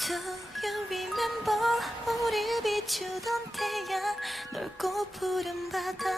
Do you remember 우리 비추던 태양. 넓고 푸른 바다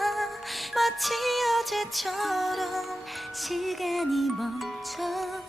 마치 어제처럼 시간이 멈춰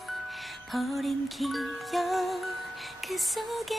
버린 기억 그 속에.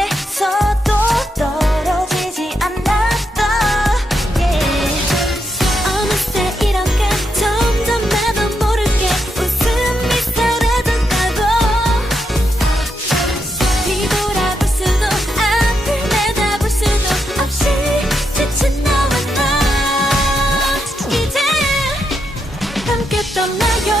떠나요.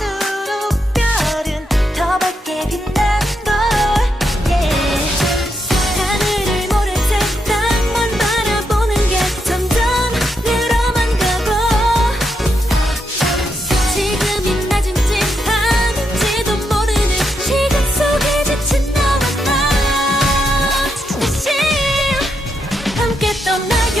함께 떠나요.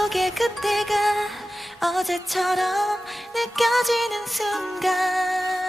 속에 그때가 어제처럼 느껴지는 순간.